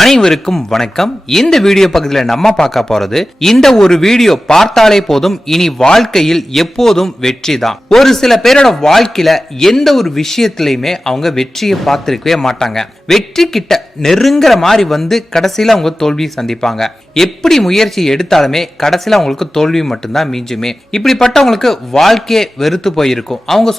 அனைவருக்கும் வணக்கம். இந்த வீடியோ பகுதியில் நம்ம பார்க்க போறது இந்த ஒரு வீடியோ பார்த்தாலே போதும் இனி வாழ்க்கையில் எப்போதும் வெற்றி தான். ஒரு சில பேரோட வாழ்க்கையில எந்த ஒரு விஷயத்திலையுமே அவங்க வெற்றியை பார்த்திருக்கவே மாட்டாங்க. வெற்றி கிட்ட நெருங்குற மாதிரி வந்து கடைசியில அவங்க தோல்வியை சந்திப்பாங்க. எப்படி முயற்சி எடுத்தாலுமே கடைசியில அவங்களுக்கு தோல்வி மட்டும்தான் மீஞ்சுமே. இப்படிப்பட்டவங்களுக்கு வாழ்க்கையே வெறுத்து போயிருக்கும். அவங்க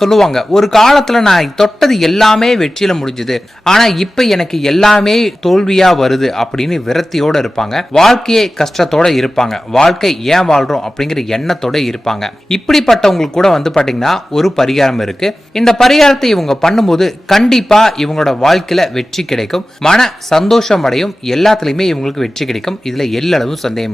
சொல்லுவாங்க ஒரு காலத்துல நான் தொட்டது எல்லாமே வெற்றியில முடிஞ்சது. ஆனா இப்ப எனக்கு எல்லாமே தோல்வியா வருது அப்படின்னு விரத்தியோட இருப்பாங்க. வாழ்க்கையை கஷ்டத்தோட இருப்பாங்க. வாழ்க்கை ஏன் வாழ்றோம் அப்படிங்கிற எண்ணத்தோட இருப்பாங்க. இப்படிப்பட்டவங்களுக்கு கூட வந்து பாத்தீங்கன்னா ஒரு பரிகாரம் இருக்கு. இந்த பரிகாரத்தை இவங்க பண்ணும்போது கண்டிப்பா இவங்களோட வாழ்க்கையில வெற்றி கிடைக்கும். மன சந்தோஷம் அடையும். எல்லாத்துலயுமே இவங்களுக்கு வெற்றி கிடைக்கும். இதுல எல்லளவும் சந்தேகம்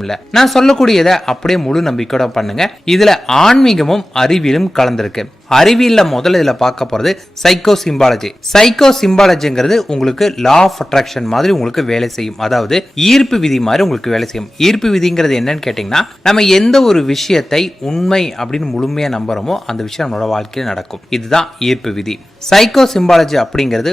இல்ல. நான் சொல்லக்கூடியதை அப்படியே முழு நம்பிக்கையோட பண்ணுங்க. இதுல ஆன்மீகமும் அறிவியலும் கலந்திருக்கு. அறிவியல்ல முதல்ல இதுல பார்க்க போறது சைக்கோ சிம்பாலஜி சைக்கோ சிம்பாலஜிங்கிறது உங்களுக்கு லா ஆஃப் அட்ராக்ஷன் மாதிரி உங்களுக்கு வேலை செய்யும். அதாவது ஈர்ப்பு விதி மாதிரி உங்களுக்கு வேலை செய்யும். ஈர்ப்பு விதிங்கிறது என்னன்னு கேட்டீங்கன்னா நம்ம எந்த ஒரு விஷயத்தை உண்மை அப்படின்னு முழுமையா நம்புறோமோ அந்த விஷயம் நம்மளோட வாழ்க்கையில் நடக்கும். இதுதான் ஈர்ப்பு விதி. சைக்கோ சிம்பாலஜி அப்படிங்கிறது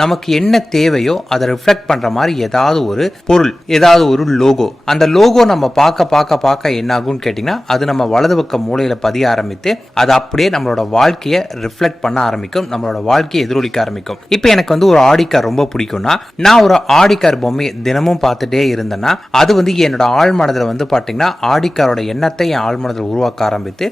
நமக்கு என்ன தேவையோ அதை ரிஃப்ளெக்ட் பண்ற மாதிரி ஏதாவது ஒரு பொருள் ஏதாவது ஒரு லோகோ அந்த லோகோ நம்ம பார்க்க பார்க்க பார்க்க என்ன ஆகும்னு கேட்டிங்கன்னா அது நம்ம வலது பக்க மூலையில பதிய ஆரம்பித்து அது அப்படியே நம்மளோட வாழ்க்கையை ரிஃப்ளெக்ட் பண்ண ஆரம்பிக்கும் நம்மளோட வாழ்க்கையை எதிரொலிக்க ஆரம்பிக்கும். இப்போ எனக்கு வந்து ஒரு ஆடிக்கார் ரொம்ப பிடிக்கும்னா நான் ஒரு ஆடிக்கார் பொம்மையை தினமும் பார்த்துட்டே இருந்தேன்னா அது வந்து என்னோட ஆழ் மனதில் வந்து பார்த்தீங்கன்னா ஆடிக்காரோட எண்ணத்தை என் ஆழ் மனதில் உருவாக்க ஆரம்பித்து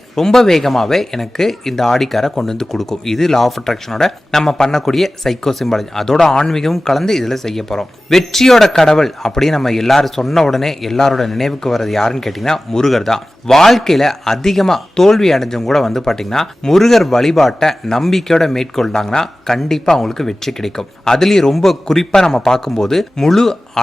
ரொம்ப வேகமாகவே எனக்கு இந்த ஆடிக்காரை கொண்டு வந்து கொடுக்கும். இது லா ஆஃப் அட்ராக்ஷனோட நம்ம பண்ணக்கூடிய சைக்கோ சிம்பாலஜி அதோட ஆன்மீகமும் கலந்து இதில் செய்ய போகிறோம் வெற்றியோட கடவுள் அப்படின்னு நம்ம எல்லாரும் சொன்ன உடனே எல்லாரோட நினைவுக்கு வர்றது யாருன்னு கேட்டிங்கன்னா முருகர் தான். வாழ்க்கையில் அதிகமாக தோல்வி அடைஞ்சவங்க கூட வந்து பார்த்தீங்கன்னா முருகர் வழிபாட்டை நம்பிக்கையோட மேற்கொண்டாங்கன்னா கண்டிப்பாக அவங்களுக்கு வெற்றி கிடைக்கும். அதுலேயும் ரொம்ப குறிப்பாக நம்ம பார்க்கும்போது முழு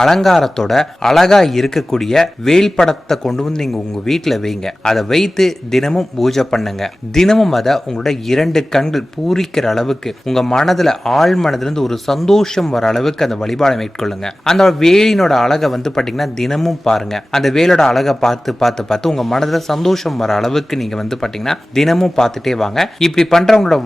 அலங்காரத்தோட அழகாக இருக்கக்கூடிய வேல் படத்தை கொண்டு வந்து நீங்கள் உங்கள் வீட்டில் வைங்க. அதை வைத்து தினமும் பூஜை பண்ணுங்க. தினமும் அதை உங்களோட இரண்டு கண்கள் பூரிக்கிற அளவுக்கு உங்க மனதுல ஆழ் மனதிலிருந்து ஒரு சந்தோஷம் வர அளவுக்கு அந்த வழிபாடை மேற்கொள்ளுங்க. அந்த வேலினோட அழகை வந்து பாத்தீங்கன்னா தினமும் பாருங்க. அந்த வேலோட அழகை பார்த்து பார்த்து பார்த்து உங்க மனதுல சந்தோஷம் வர அளவுக்கு நீங்க வந்து பாத்தீங்கன்னா தினமும் பார்த்துட்டே வாங்க. இப்படி பண்றவங்களோட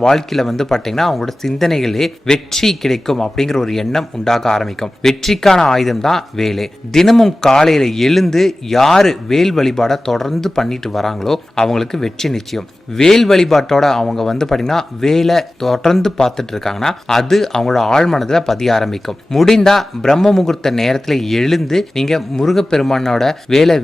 வாழ்க்கையில வந்து பாத்தீங்கன்னா அவங்களோட சிந்தனைகளே வெற்றி கிடைக்கும் அப்படிங்கிற ஒரு எண்ணம் உண்டாக ஆரம்பிக்கும். வெற்றிக்கான ஆயுதம் தான் வேலை. தினமும் காலையில எழுந்து யாரு வேல் வழிபாடை தொடர்ந்து பண்ணிட்டு வராங்களோ அவங்களுக்கு வெற்றி நிச்சயம். வேல் வழிபாட்டோட அவங்க வந்து பாத்தீங்கன்னா வேலை தொடர்ந்து பார்த்துட்டு இருக்காங்கன்னா அது அவங்களோட ஆழ்மனதுல பதிய ஆரம்பிக்கும். முடிந்தா பிரம்ம முகூர்த்த நேரத்துல எழுந்து நீங்க முருகப்பெருமானோட வேலை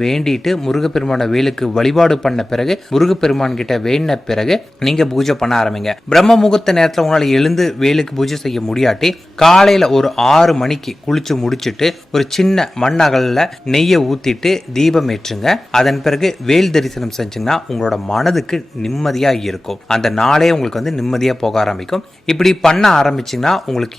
வேண்டிட்டு முருகப்பெருமான வேலுக்கு வழிபாடு பண்ண பிறகு முருகப்பெருமான் கிட்ட வேண்டின பிறகு நீங்க பூஜை பண்ண ஆரம்பிங்க. பிரம்ம முகூர்த்த நேரத்துல உங்களால எழுந்து வேலுக்கு பூஜை செய்ய முடியாட்டி காலையில ஒரு ஆறு மணிக்கு குளிச்சு முடிச்சுட்டு ஒரு சின்ன மண்ணகல்ல நெய்யை ஊத்திட்டு தீபம் ஏற்றுங்க. அதன் பிறகு வேல் தரிசனம் செஞ்சீங்கன்னா உங்களோட மனதுக்கு நிம்மதியா இருக்கும். அந்த நாளே உங்களுக்கு வந்து நிம்மதியா போக ஆரம்பிக்கும். இப்படி பண்ண ஆரம்பிச்சிங்கன்னா உங்களுக்கு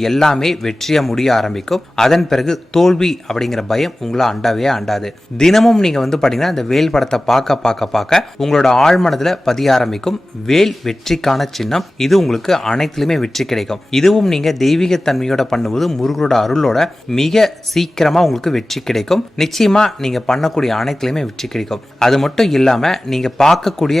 எல்லாமே வெற்றியாக முடிய ஆரம்பிக்கும். அதன் பிறகு தோல்வி அப்படிங்கிற பயம் உங்களை அண்டாவே அண்டாது. தினமும் நீங்கள் வந்து பார்த்தீங்கன்னா இந்த வேல் படத்தை பார்க்க பார்க்க பார்க்க உங்களோட ஆழ்மனதில் பதிய ஆரம்பிக்கும். வேல் வெற்றிக்கான சின்னம். இது உங்களுக்கு அனைத்துலையுமே வெற்றி கிடைக்கும். இதுவும் நீங்கள் தெய்வீக தன்மையோட பண்ணும்போது முருகனோட அருளோட மிக சீக்கிரமாக உங்களுக்கு வெற்றி கிடைக்கும். நிச்சயமாக நீங்கள் பண்ணக்கூடிய அனைத்துலையுமே வெற்றி கிடைக்கும். அது மட்டும் இல்லாமல் நீங்கள் பார்க்கக்கூடிய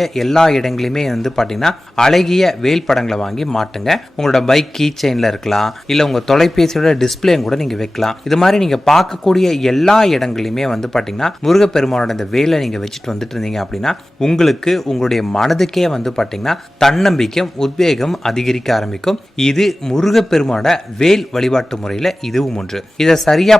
எல்லா இடங்களையுமே வந்து பார்த்தீங்கன்னா அழகிய வேல் படங்களை வாங்கி மாட்டுங்க. உங்களோட பைக் கீ செயின்ல இருக்கலாம் இல்ல உங்க தொலைபேசியோட டிஸ்பிளேயும் கூட நீங்க வைக்கலாம். இது மாதிரி நீங்க பார்க்கக்கூடிய எல்லா இடங்களையுமே வந்து பாத்தீங்கன்னா முருகப்பெருமானோட இந்த வேலை நீங்க வச்சுட்டு வந்துட்டு இருந்தீங்க அப்படின்னா உங்களுக்கு உங்களுடைய மனதுக்கே வந்து பாத்தீங்கன்னா தன்னம்பிக்கையும் உத்வேகம் அதிகரிக்க ஆரம்பிக்கும். இது முருகப்பெருமானோட வேல் வழிபாட்டு முறையில இதுவும் ஒன்று. இதை சரியா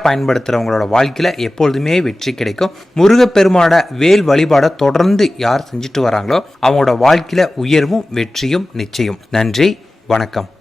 பயன்படுத்துறவங்களோட வாழ்க்கையில எப்பொழுதுமே வெற்றி கிடைக்கும். முருகப்பெருமானோட வேல் வழிபாடை தொடர்ந்து யார் செஞ்சுட்டு வராங்களோ அவங்களோட வாழ்க்கையில உயர்வும் வெற்றியும் நிச்சயம். நன்றி. வணக்கம்.